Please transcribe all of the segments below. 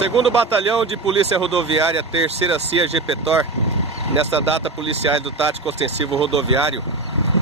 Segundo Batalhão de Polícia Rodoviária, Terceira CIA GPTOR, nesta data policiais do Tático Ostensivo Rodoviário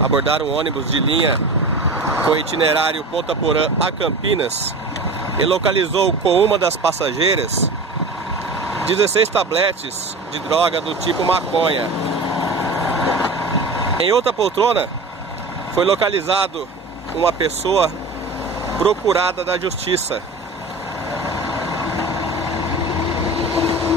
abordaram um ônibus de linha com itinerário Ponta Porã a Campinas e localizou com uma das passageiras 16 tabletes de droga do tipo maconha. Em outra poltrona foi localizado uma pessoa procurada da justiça.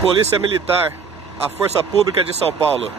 Polícia Militar, a Força Pública de São Paulo.